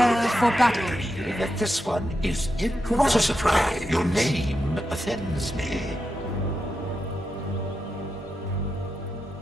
Prepare for battle. That this one is it. What a surprise! Your name offends me.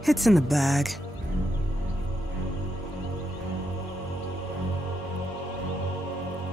It's in the bag.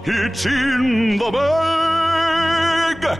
It's in the bag!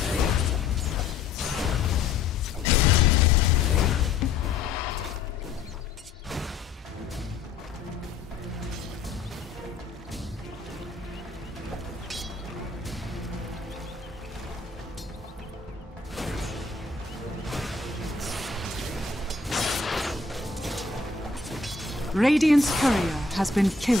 Radiant's courier has been killed.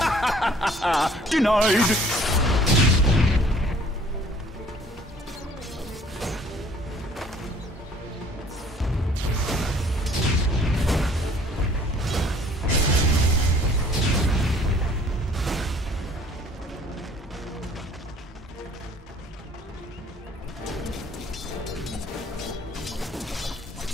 Denied.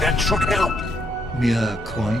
That should help. Mere coin?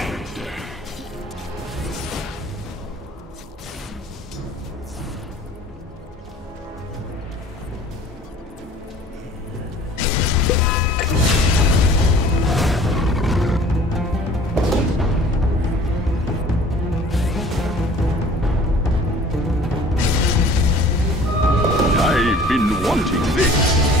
wanting this!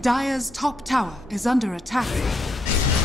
Dire's top tower is under attack.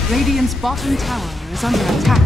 Radiant's bottom tower is under attack.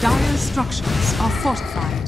Dire's structures are fortified.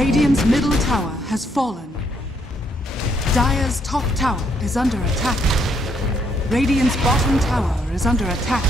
Radiant's middle tower has fallen. Dire's top tower is under attack. Radiant's bottom tower is under attack.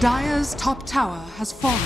Dire's top tower has fallen.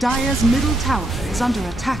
Dire's middle tower is under attack.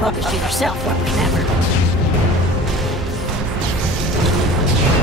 focus to yourself, remember.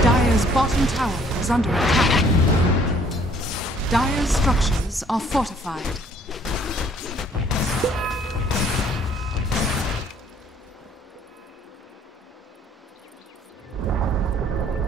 Dire's bottom tower is under attack. Dire's structures are fortified.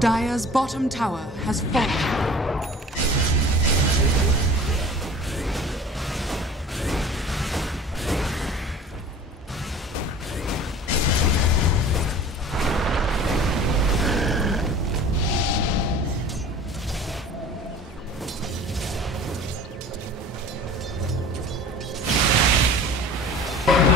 Dire's bottom tower has fallen.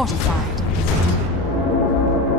Fortified.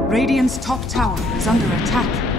Radiant's top tower is under attack.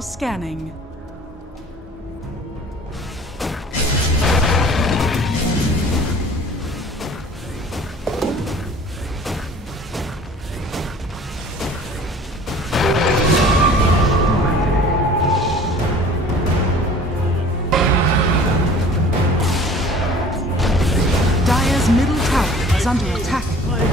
Scanning.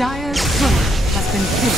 Dire's turret has been killed.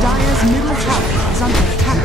Dire's middle tower is under attack.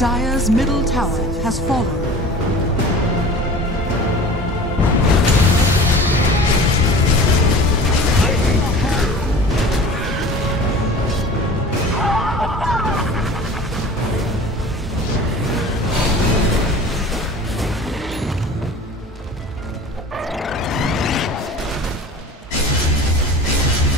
Dire's middle tower has fallen.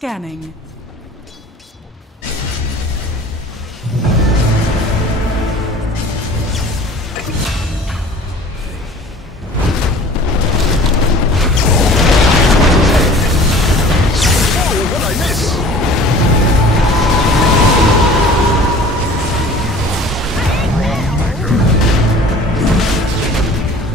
Scanning.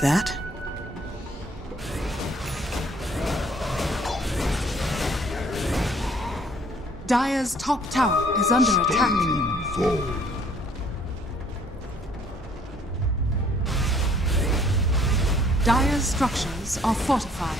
That. Dire's top tower is under attack. Dire's structures are fortified.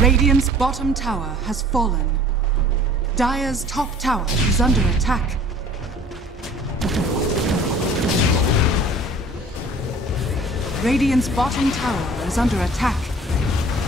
Radiant's bottom tower has fallen. Dire's top tower is under attack. Radiant's bottom tower is under attack.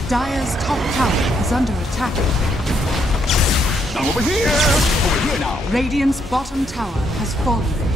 Dire's top tower is under attack. Now over here! Over here now! Radiant's bottom tower has fallen.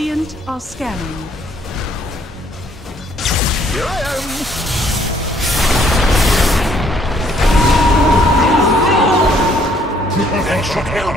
Radiant are scanning. Here I am! That should help.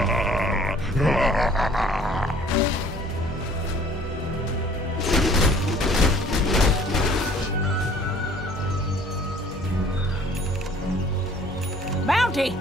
Bounty!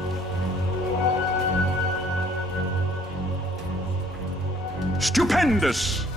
Stupendous!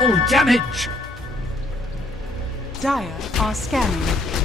Double damage! Dire are scanning.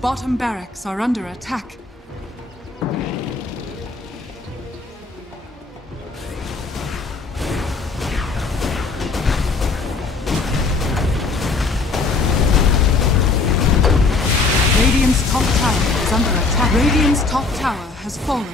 Bottom barracks are under attack. Radiant's top tower is under attack. Radiant's top tower has fallen.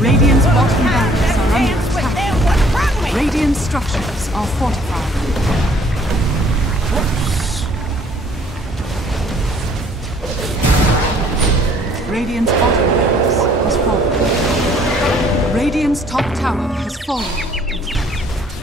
Radiant's bottom barracks are under attack. Radiant structures are fortified. Radiant's bottom barracks has fallen. Radiant's top tower has fallen.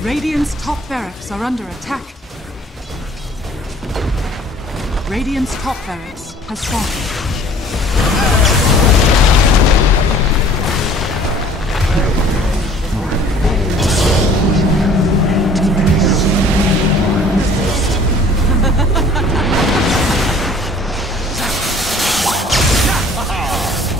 Radiant's top barracks are under attack. Radiant's top barracks has fallen.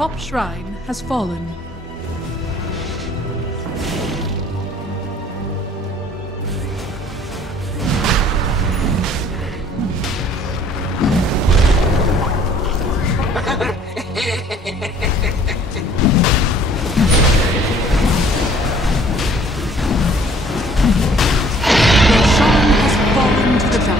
Top shrine has fallen.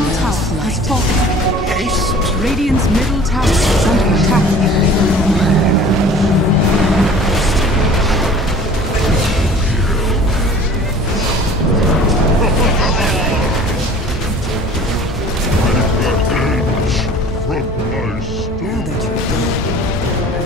Middle tower has fallen. Haste. Radiant's middle tower is under attack.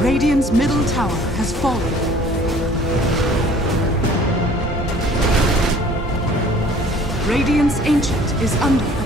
Radiant's middle tower has fallen. Radiant's ancient is under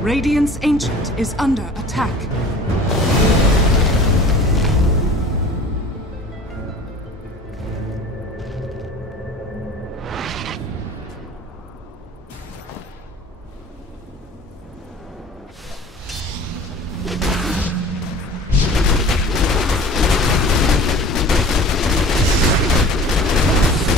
Radiant's ancient is under attack.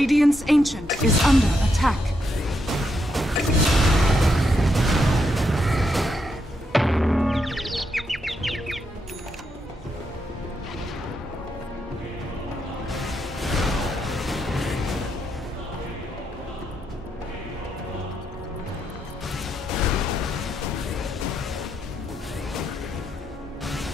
Radiant's ancient is under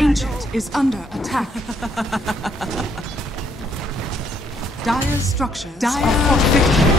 Ancient is under attack. Dire's structures Dire are fortified.